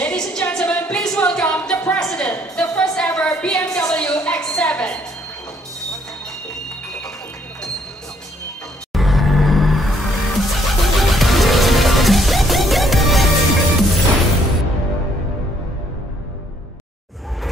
Ladies and gentlemen, please welcome the president, the first ever BMW X7.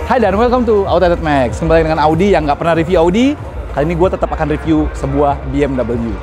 Hai dan welcome to Outdated Max. Kembali dengan Audi yang nggak pernah review Audi. Kali ini gue tetap akan review sebuah BMW.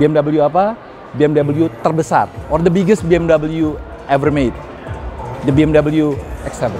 BMW apa? BMW terbesar, or the biggest BMW ever made. The BMW X7.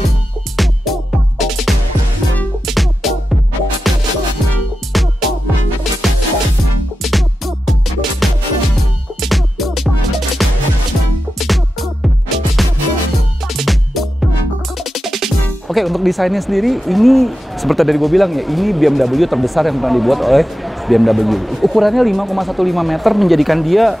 Oke, untuk desainnya sendiri, ini seperti tadi gue bilang ya, ini BMW terbesar yang pernah dibuat oleh BMW. Ukurannya 5,15 meter menjadikan dia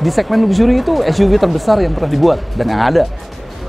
di segmen luxury itu SUV terbesar yang pernah dibuat dan yang ada.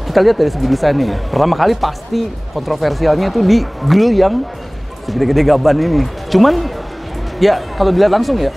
Kita lihat dari segi desainnya ya. Pertama kali pasti kontroversialnya itu di grill yang segede-gede gaban ini. Cuman ya kalau dilihat langsung ya,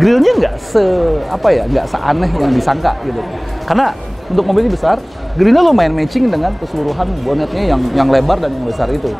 grillnya nggak se apa ya, nggak seaneh yang disangka gitu. Karena untuk mobil ini besar, grillnya lumayan matching dengan keseluruhan bonetnya yang yang lebar dan yang besar itu.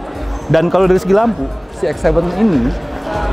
Dan kalau dari segi lampu, si X7 ini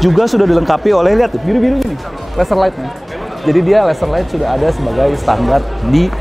juga sudah dilengkapi oleh lihat biru-biru ini laser lightnya. Jadi dia laser light sudah ada sebagai standar di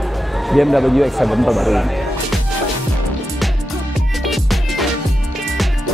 BMW X7 terbaru ini.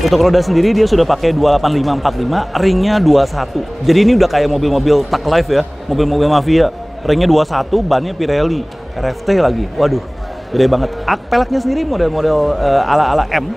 Untuk roda sendiri dia sudah pakai 28545, ringnya 21. Jadi ini udah kayak mobil-mobil Tag Life ya, mobil-mobil mafia. Ringnya 21, bannya Pirelli, RFT lagi. Waduh, gede banget. Peleknya sendiri model-model uh, ala-ala M.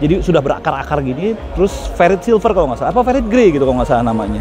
Jadi sudah berakar-akar gini, terus ferrit silver kalau nggak salah, apa ferrit grey gitu kalau nggak salah namanya.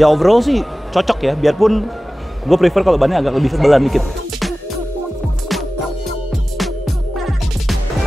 Ya overall sih cocok ya, biarpun gue prefer kalau bannya agak lebih sebelah dikit.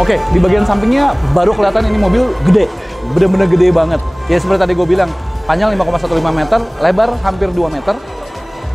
Oke, di bagian sampingnya baru kelihatan ini mobil gede, bener-bener gede banget. Ya seperti tadi gue bilang, panjang 5,15 meter, lebar hampir 2 meter,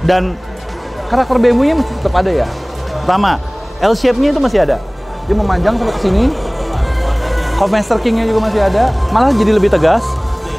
dan karakter BMW-nya masih tetap ada ya. Pertama, L shape-nya itu masih ada. Dia memanjang sampai ke sini. Master King-nya juga masih ada, malah jadi lebih tegas.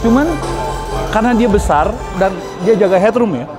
Cuman karena dia besar dan dia jaga headroom ya.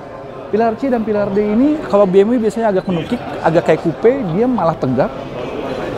Pilar C dan pilar D ini kalau BMW biasanya agak menukik, agak kayak coupe, dia malah tegak.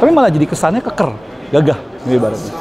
Tapi malah jadi kesannya keker, gagah ini ibaratnya.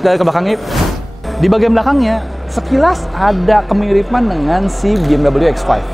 Dari ke belakangnya, di bagian belakangnya sekilas ada kemiripan dengan si BMW X5.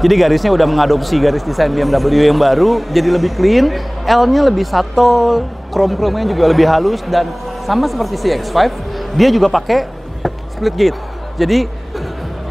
Jadi garisnya udah mengadopsi garis desain BMW yang baru, jadi lebih clean, L-nya lebih subtle, chrome-chrome-nya juga lebih halus dan sama seperti si X5, dia juga pakai split gate. Jadi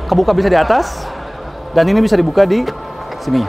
kebuka bisa di atas dan ini bisa dibuka di sini.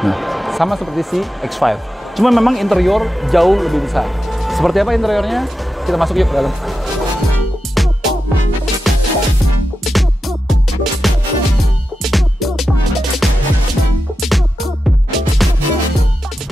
Nah, sama seperti si X5. Cuma memang interior jauh lebih besar. Seperti apa interiornya? Kita masuk yuk ke dalam.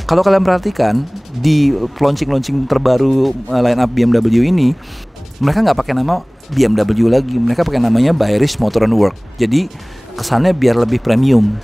Kalau kalian perhatikan di launching-launching terbaru uh, line up BMW ini, mereka nggak pakai nama BMW lagi, mereka pakai namanya Bayerisch Motor and Work. Jadi kesannya biar lebih premium.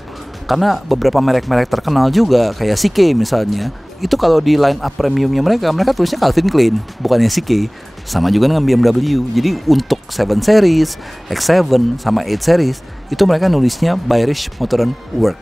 Karena beberapa merek-merek terkenal juga kayak CK misalnya, itu kalau di line up premiumnya mereka, mereka tulisnya Calvin Klein, bukannya CK. Sama juga dengan BMW. Jadi untuk 7 series, X7 sama 8 series, itu mereka nulisnya Bayerisch Motor and Work.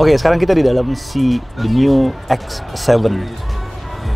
Oke, sekarang kita di dalam si the new X7.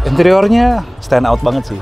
Interiornya stand out banget sih.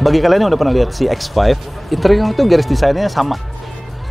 Bagi kalian yang udah pernah lihat si X5, interior itu garis desainnya sama.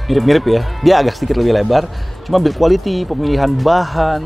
Mirip-mirip ya. Dia agak sedikit lebih lebar, cuma build quality, pemilihan bahan,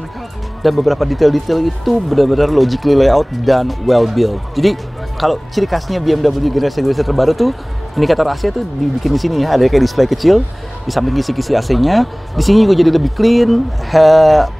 dan beberapa detail-detail itu benar-benar logically layout dan well built. Jadi kalau ciri khasnya BMW generasi-generasi terbaru tuh indikator AC tuh dibikin di sini ya, ada kayak display kecil di samping kisi-kisi AC-nya. Di sini juga jadi lebih clean,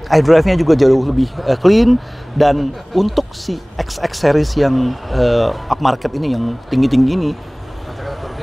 iDrive-nya juga jauh lebih uh, clean dan untuk si XX series yang uh, upmarket ini yang tinggi-tinggi ini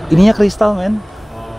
ininya kristal men.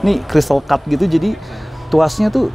Nih crystal cut gitu jadi tuasnya tuh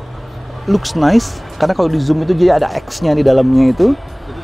looks nice karena kalau di zoom itu jadi ada X-nya di dalamnya itu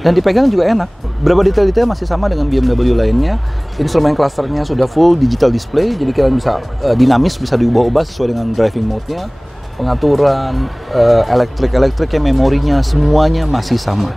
dan dipegang juga enak. Berapa detail-detail masih sama dengan BMW lainnya. Instrumen clusternya sudah full digital display, jadi kalian bisa uh, dinamis, bisa diubah-ubah sesuai dengan driving mode-nya. Pengaturan, uh, elektrik-elektriknya, memorinya, semuanya masih sama.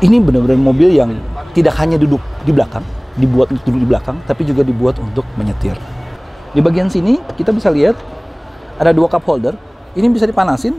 Ini benar-benar mobil yang tidak hanya duduk di belakang, dibuat untuk duduk di belakang, tapi juga dibuat untuk menyetir. Di bagian sini kita bisa lihat ada dua cup holder. Ini bisa dipanasin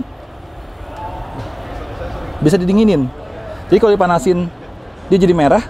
bisa didinginin. Jadi kalau dipanasin dia jadi merah,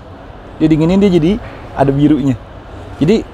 didinginin dia jadi ada birunya. Jadi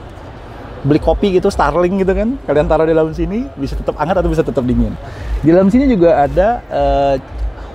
beli kopi gitu Starling gitu kan, kalian taruh di dalam sini bisa tetap hangat atau bisa tetap dingin. Di dalam sini juga ada uh,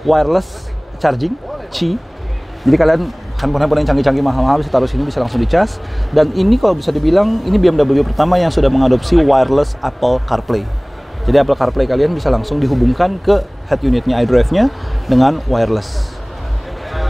wireless charging, Qi. Jadi kalian handphone-handphone yang canggih-canggih mahal-mahal bisa taruh sini bisa langsung dicas dan ini kalau bisa dibilang ini BMW pertama yang sudah mengadopsi wireless Apple CarPlay. Jadi Apple CarPlay kalian bisa langsung dihubungkan ke head unitnya iDrive-nya dengan wireless.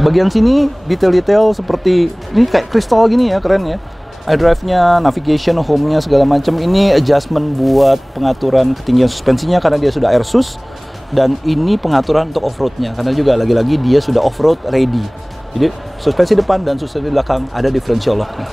Bagian sini detail-detail seperti ini kayak kristal gini ya keren ya. iDrive-nya, navigation, home-nya segala macam. Ini adjustment buat pengaturan ketinggian suspensinya karena dia sudah airsus dan ini pengaturan untuk off-roadnya karena juga lagi-lagi dia sudah off-road ready jadi suspensi depan dan suspensi belakang ada differential locknya.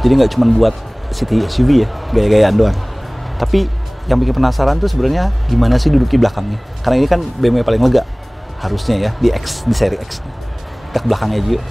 Jadi nggak cuma buat city SUV ya, gaya-gayaan doang. Tapi yang bikin penasaran tuh sebenarnya gimana sih duduk di belakangnya. Karena ini kan BMW paling lega harusnya ya di X di seri X. Kita ke belakangnya aja yuk.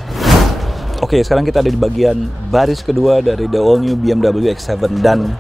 Oke, sekarang kita ada di bagian baris kedua dari the all new BMW X7 dan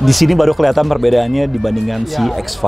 di sini baru kelihatan perbedaannya dibandingkan si X5.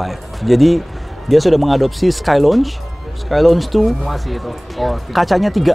Jadi dia sudah mengadopsi Sky Lounge Sky Lounge tuh semua sih itu. Oh, tiga. kacanya tiga.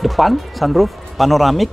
Depan sunroof, panoramik,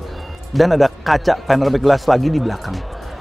dan ada kaca panoramic glass lagi di belakang.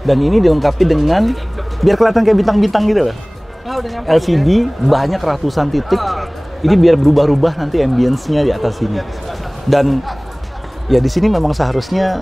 Dan ini dilengkapi dengan biar kelihatan kayak bintang-bintang gitu loh. Ah, LCD ya? banyak ratusan titik. Ini biar berubah-ubah nanti ambience-nya di atas sini. Dan ya di sini memang seharusnya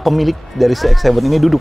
pemilik dari CX-7 ini duduk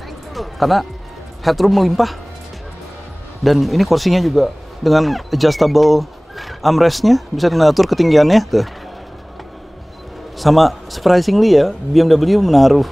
karena headroom melimpah dan ini kursinya juga dengan adjustable armrestnya bisa mengatur ketinggiannya? Tuh. Sama surprisingly ya BMW menaruh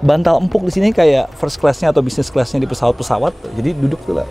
bantal empuk di sini kayak first classnya atau business classnya di pesawat-pesawat. Jadi duduk tuh lah.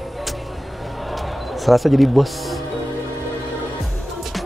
Serasa jadi bos.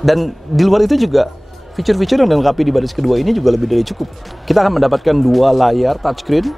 Dan di luar itu juga fitur-fitur yang dilengkapi di baris kedua ini juga lebih dari cukup. Kita akan mendapatkan dua layar touchscreen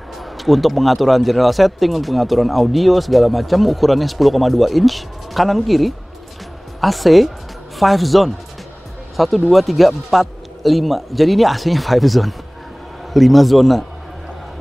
untuk pengaturan general setting, pengaturan audio segala macam. Ukurannya 10,2 inch. Kanan kiri AC 5 zone. 1 2 3 4 5. Jadi ini AC-nya 5 zone. 5 zona.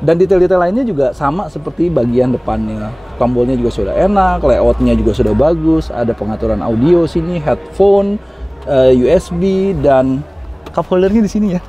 Dan detail-detail lainnya juga sama seperti bagian depannya. Tombolnya juga sudah enak, layoutnya juga sudah bagus, ada pengaturan audio sini, headphone, eh, USB dan cup holdernya di sini ya.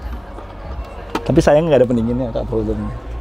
Tapi sayang nggak ada pendinginnya cup holdernya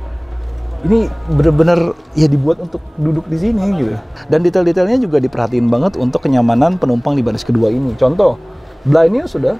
ini bener-bener ya dibuat untuk duduk di sini gitu. Dan detail-detailnya juga diperhatiin banget untuk kenyamanan penumpang di baris kedua ini. Contoh, blindnya sudah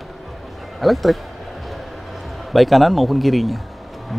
elektrik, baik kanan maupun kirinya.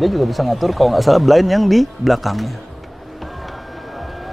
Dia juga bisa ngatur kalau nggak salah blind yang di belakangnya.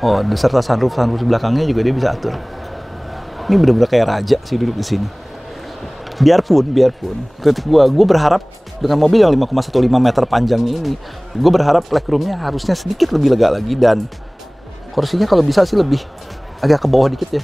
Oh, beserta sunroof sunroof di belakangnya juga dia bisa atur. Ini bener-bener kayak raja sih duduk di sini. Biarpun, biarpun, kritik gue, gue berharap dengan mobil yang 5,15 meter panjangnya ini, gue berharap legroomnya harusnya sedikit lebih lega lagi dan kursinya kalau bisa sih lebih agak ke bawah dikit ya.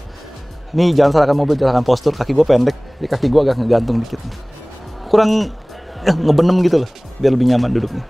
Ini jangan salahkan mobil, salahkan postur, kaki gue pendek, jadi kaki gue agak ngegantung dikit. Kurang eh, ngebenem gitu loh, biar lebih nyaman duduknya.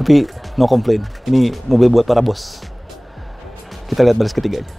Tapi no complain, ini mobil buat para bos. Kita lihat baris ketiga aja.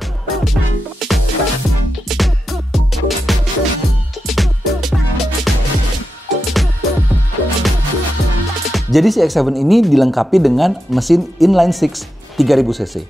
Jadi si X7 ini dilengkapi dengan mesin inline 6 3000 cc,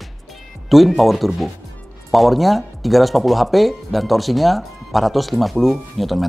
twin power turbo. Powernya 340 HP dan torsinya 450 Nm.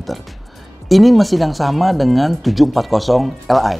Ini mesin yang sama dengan 740 Li.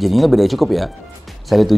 Jadi lebih dari cukup ya. Seri 7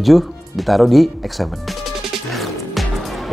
ditaruh di X7.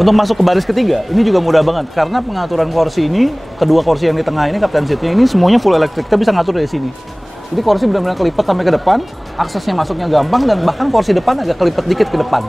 Untuk masuk ke baris ketiga, ini juga mudah banget karena pengaturan kursi ini, kedua kursi yang di tengah ini, captain seatnya ini semuanya full elektrik. Kita bisa ngatur dari sini. Jadi kursi benar-benar kelipat sampai ke depan, aksesnya masuknya gampang dan bahkan kursi depan agak kelipat dikit ke depan.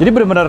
Jadi benar-benar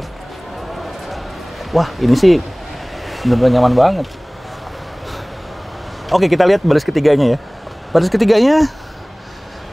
wah ini sih benar-benar nyaman banget. Oke kita lihat baris ketiganya ya. Baris ketiganya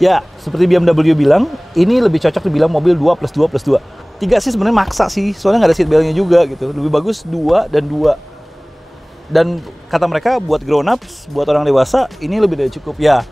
ya seperti BMW bilang ini lebih cocok dibilang mobil 2 plus 2 plus 2. Tiga sih sebenarnya maksa sih, soalnya nggak ada seat beltnya juga gitu. Lebih bagus dua dan dua. Dan kata mereka buat grown ups, buat orang dewasa ini lebih dari cukup ya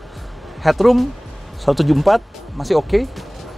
headroom 174 masih oke. Okay.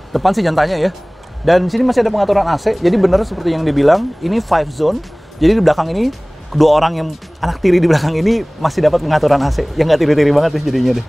Depan sih jantanya ya. Dan di sini masih ada pengaturan AC. Jadi benar seperti yang dibilang, ini 5 zone. Jadi di belakang ini kedua orang yang anak tiri di belakang ini masih dapat pengaturan AC. Yang nggak tiri-tiri banget deh jadinya deh.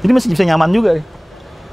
Jadi masih bisa nyaman juga deh.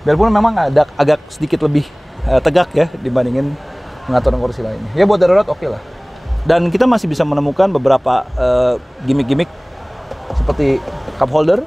Biarpun memang ada agak sedikit lebih uh, tegak ya dibandingin pengaturan kursi lainnya. Ya buat darurat oke okay lah. Dan kita masih bisa menemukan beberapa uh, gimmick-gimmick seperti cup holder.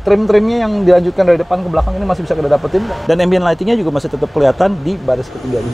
Trim-trimnya yang dilanjutkan dari depan ke belakang ini masih bisa kita dapetin dan ambient lightingnya juga masih tetap kelihatan di baris ketiga ini.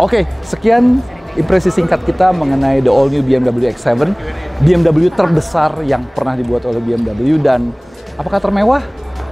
Oke, sekian impresi singkat kita mengenai the all new BMW X7, BMW terbesar yang pernah dibuat oleh BMW dan apakah termewah?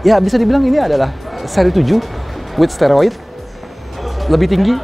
Ya bisa dibilang ini adalah seri 7 with steroid lebih tinggi,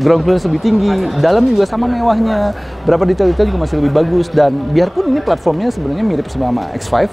ground clearance lebih tinggi, dalam juga sama mewahnya, berapa detail-detail juga masih lebih bagus dan biarpun ini platformnya sebenarnya mirip sama X5,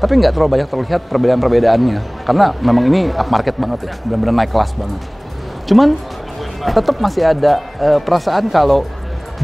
tapi nggak terlalu banyak terlihat perbedaan-perbedaannya karena memang ini upmarket banget ya, benar-benar naik kelas banget. Cuman tetap masih ada uh, perasaan kalau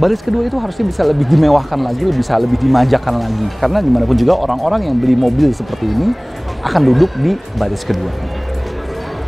baris kedua itu harusnya bisa lebih dimewahkan lagi, bisa lebih dimajakan lagi. Karena di mana pun juga orang-orang yang beli mobil seperti ini akan duduk di baris kedua.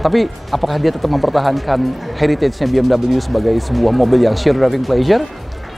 Tapi apakah dia tetap mempertahankan heritage-nya BMW sebagai sebuah mobil yang sheer driving pleasure?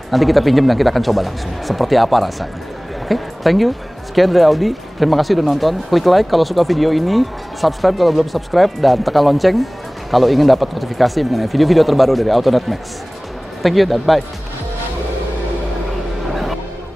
Nanti kita pinjam dan kita akan coba langsung. Seperti apa rasanya. Oke, okay? thank you. Sekian dari Audi. Terima kasih udah nonton. Klik like kalau suka video ini, subscribe kalau belum subscribe, dan tekan lonceng kalau ingin dapat notifikasi mengenai video-video terbaru dari AutoNet Max. Thank you dan bye.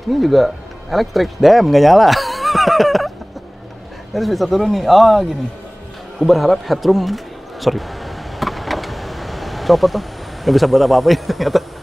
Ini juga elektrik. Damn, nggak nyala. Harus bisa turun nih. Oh, gini. Gue berharap headroom, sorry. Copot tuh. Nggak bisa buat apa-apa ya ternyata.